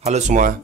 Halo semua,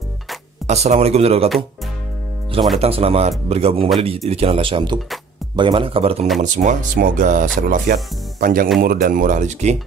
Assalamualaikum warahmatullahi wabarakatuh. Selamat datang, selamat bergabung kembali di, di channel Asyam Tub. Bagaimana kabar teman-teman semua? Semoga sehat walafiat, panjang umur dan murah rezeki.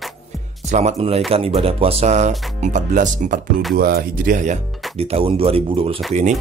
Selamat menunaikan ibadah puasa 1442 Hijriah ya di tahun 2021 ini.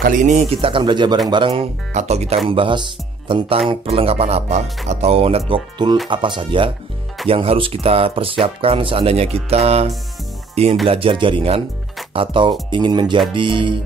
Kali ini kita akan belajar bareng-bareng atau kita membahas tentang perlengkapan apa atau network tool apa saja yang harus kita persiapkan seandainya kita ingin belajar jaringan atau ingin menjadi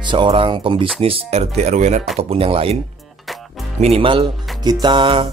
seorang pembisnis RT RWNet ataupun yang lain minimal kita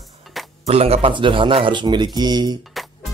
perlengkapan sederhana harus memiliki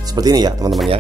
seperti ini ya teman-teman ya.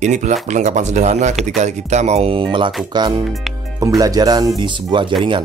Ini perlengkapan sederhana ketika kita mau melakukan pembelajaran di sebuah jaringan.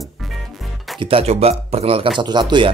Kita coba perkenalkan satu-satu ya.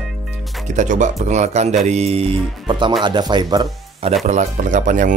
Kita coba perkenalkan dari pertama ada fiber ada perlengkapan yang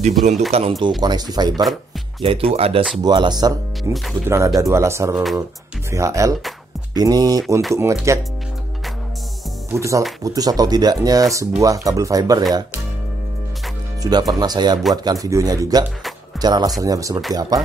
diberuntukkan untuk koneksi fiber yaitu ada sebuah laser. Ini kebetulan ada dua laser VHL ini untuk mengecek putus putus atau tidaknya sebuah kabel fiber ya. Sudah pernah saya buatkan videonya juga cara lasernya seperti apa.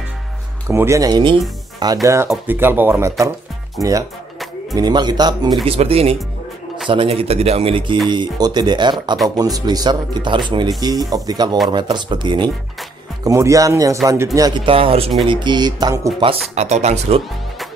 Kemudian yang ini ada optical power meter. Ini ya. Minimal kita memiliki seperti ini seandainya kita tidak memiliki OTDR ataupun splicer kita harus memiliki optical power meter seperti ini Kemudian yang selanjutnya kita harus memiliki tang kupas atau tang serut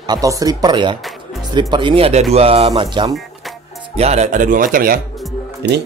atau stripper ya. Stripper ini ada dua macam. Ya, ada ada dua macam ya. Ini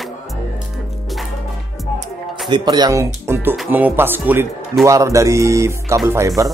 stripper yang untuk mengupas kulit luar dari kabel fiber.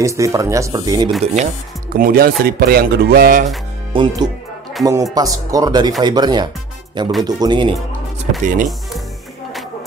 Ini strippernya seperti ini bentuknya. Kemudian stripper yang kedua untuk mengupas core dari fibernya yang berbentuk kuning ini. Seperti ini.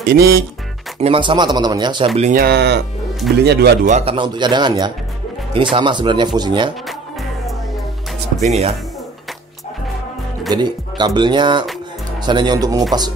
Ini memang sama teman-teman ya. Saya belinya belinya dua-dua karena untuk cadangan ya. Ini sama sebenarnya fungsinya. Seperti ini ya. Jadi kabelnya seandainya untuk mengupas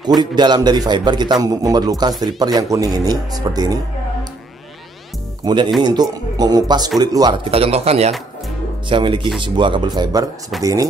kulit dalam dari fiber kita memerlukan stripper yang kuning ini seperti ini. Kemudian ini untuk mengupas kulit luar. Kita contohkan ya saya memiliki sebuah kabel fiber seperti ini.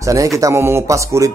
Seandainya kita mau mengupas kulit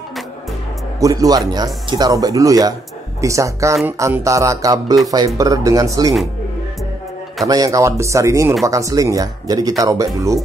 kulit luarnya kita robek dulu ya. Pisahkan antara kabel fiber dengan sling karena yang kawat besar ini merupakan sling ya. Jadi kita robek dulu.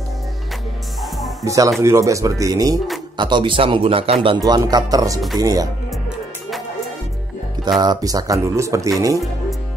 Bisa langsung dirobek seperti ini atau bisa menggunakan bantuan cutter seperti ini ya. Kita pisahkan dulu seperti ini.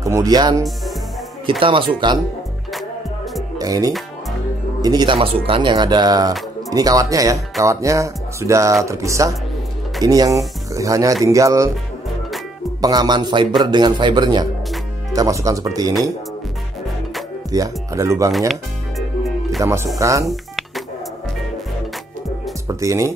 Kemudian kita masukkan yang ini ini kita masukkan yang ada ini kawatnya ya. Kawatnya sudah terpisah. Ini yang hanya tinggal pengaman fiber dengan fibernya. Kita masukkan seperti ini. Ya ada lubangnya. Kita masukkan seperti ini.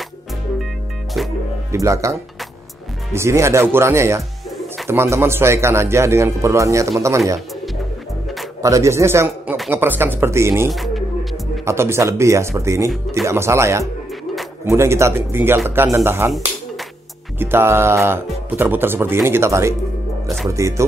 Tuh, di belakang. Di sini ada ukurannya ya. Teman-teman sesuaikan aja dengan keperluannya teman-teman ya. Pada biasanya saya ngepreskan seperti ini atau bisa lebih ya seperti ini. Tidak masalah ya. Kemudian kita tinggal tekan dan tahan. Kita putar-putar seperti ini kita tarik. Nah, seperti itu.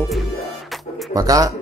Maka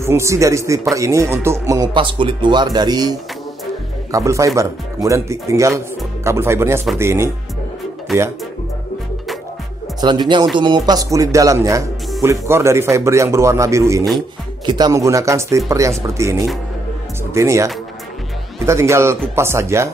fungsi dari stripper ini untuk mengupas kulit luar dari kabel fiber. Kemudian tinggal kabel fibernya seperti ini. Ya. Selanjutnya untuk mengupas kulit dalamnya kulit core dari fiber yang berwarna biru ini kita menggunakan stripper yang seperti ini. Seperti ini ya kita tinggal kupas saja.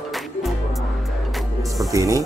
Seperti ini.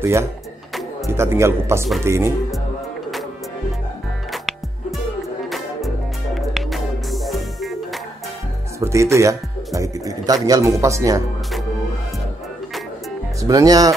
Tuh ya. Kita tinggal kupas seperti ini. Seperti itu ya. Nah kita tinggal mengupasnya. Sebenarnya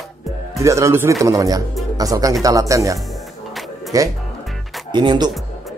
tidak terlalu sulit teman-teman ya. Asalkan kita laten ya. Oke. Ini untuk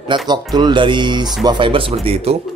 network tool dari sebuah fiber seperti itu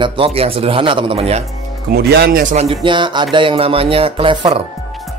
network yang sederhana teman-teman ya kemudian yang selanjutnya ada yang namanya clever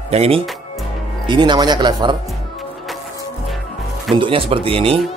yang ini ini namanya clever. Bentuknya seperti ini.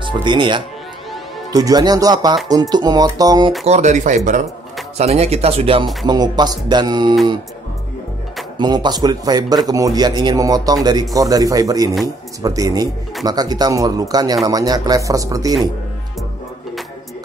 Seperti ini ya. Tujuannya untuk apa? Untuk memotong core dari fiber. Seandainya kita sudah mengupas dan mengupas kulit fiber kemudian ingin memotong dari core dari fiber ini seperti ini, maka kita memerlukan yang namanya clever seperti ini.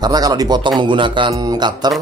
Karena kalau dipotong menggunakan cutter,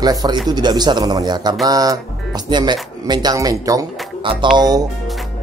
clever itu tidak bisa teman-teman ya, karena pastinya mencang-mencong atau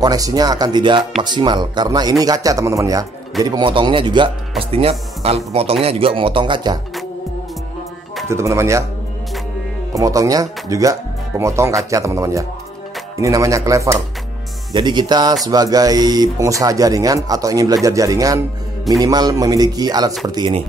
koneksinya akan tidak maksimal karena ini kaca teman-teman ya Jadi pemotongnya juga pastinya alat pemotongnya juga memotong kaca. Itu teman-teman ya. Pemotongnya juga pemotong kaca teman-teman ya. Ini namanya clever. Jadi kita sebagai pengusaha jaringan atau ingin belajar jaringan minimal memiliki alat seperti ini.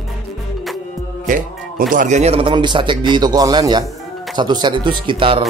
Oke, untuk harganya teman-teman bisa cek di toko online ya. Satu set itu sekitar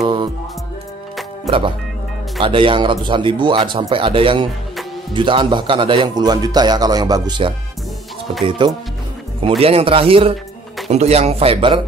berapa? Ada yang ratusan ribu, ada sampai ada yang jutaan bahkan ada yang puluhan juta ya kalau yang bagus ya. Seperti itu. Kemudian yang terakhir untuk yang fiber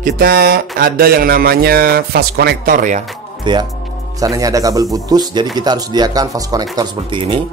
kita ada yang namanya fast connector ya, itu ya sananya ada kabel putus jadi kita harus sediakan fast connector seperti ini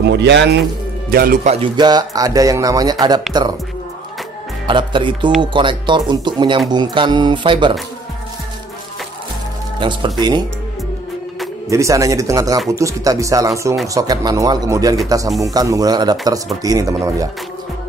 kemudian jangan lupa juga ada yang namanya adapter adapter itu konektor untuk menyambungkan fiber. Yang seperti ini. Jadi seandainya di tengah-tengah putus kita bisa langsung soket manual kemudian kita sambungkan menggunakan adapter seperti ini teman-teman ya.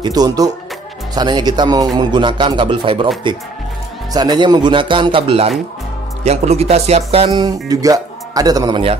Itu untuk seandainya kita menggunakan kabel fiber optik. Seandainya menggunakan kabelan yang perlu kita siapkan juga ada teman-teman ya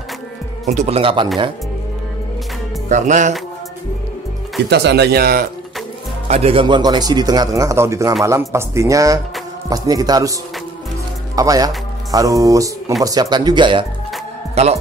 untuk perlengkapannya. Karena kita seandainya ada gangguan koneksi di tengah-tengah atau di tengah malam pastinya pastinya kita harus apa ya? Harus mempersiapkan juga ya. Kalau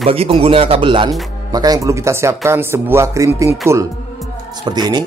bagi pengguna kabelan, maka yang perlu kita siapkan sebuah crimping tool seperti ini.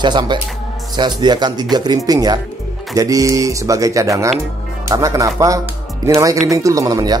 Saya sampai saya sediakan tiga crimping ya. Jadi sebagai cadangan karena kenapa? Ini namanya crimping tool teman-teman ya.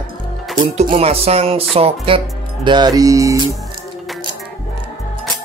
Untuk memasang soket dari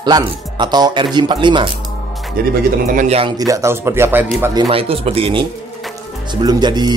LAN atau RG45. Jadi bagi teman-teman yang tidak tahu seperti apa RG45 itu seperti ini. Sebelum jadi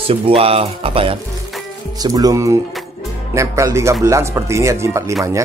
sebuah apa ya? Sebelum nempel di kabelan seperti ini RG45-nya.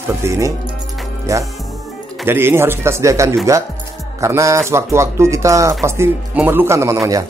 Seperti ini ya. Jadi ini harus kita sediakan juga karena sewaktu-waktu kita pasti memerlukan teman-teman ya.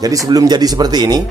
Jadi sebelum jadi seperti ini,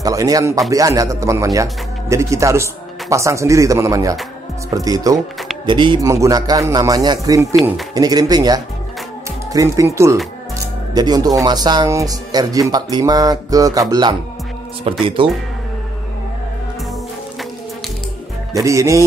kalau ini kan pabrikan ya teman-teman ya. Jadi kita harus pasang sendiri teman-teman ya. Seperti itu. Jadi menggunakan namanya crimping. Ini crimping ya. Crimping tool. Jadi untuk memasang RG45 ke kabelan. Seperti itu. Jadi ini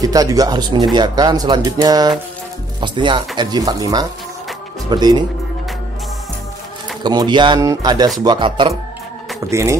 kita juga harus menyediakan selanjutnya pastinya RG45 seperti ini kemudian ada sebuah cutter seperti ini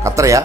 cutter ya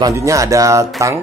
selanjutnya ada tang.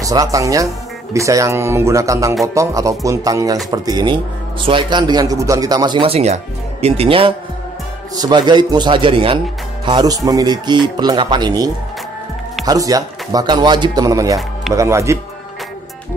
Terserah tangnya. Bisa yang menggunakan tang potong ataupun tang yang seperti ini. Sesuaikan dengan kebutuhan kita masing-masing ya. Intinya sebagai pengusaha jaringan harus memiliki perlengkapan ini. Harus ya. Bahkan wajib teman-teman ya. Bahkan wajib.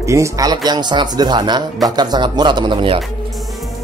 Ini alat yang sangat sederhana bahkan sangat murah teman-teman ya.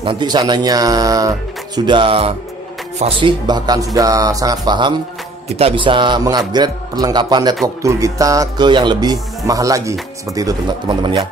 Nanti seandainya sudah fasih bahkan sudah sangat paham kita bisa mengupgrade perlengkapan network tool kita ke yang lebih mahal lagi. Seperti itu teman-teman ya.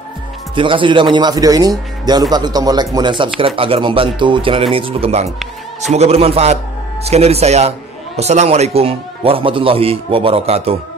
Terima kasih sudah menyimak video ini. Jangan lupa klik tombol like kemudian subscribe agar membantu channel ini terus berkembang. Semoga bermanfaat. Sekian dari saya. Wassalamualaikum warahmatullahi wabarakatuh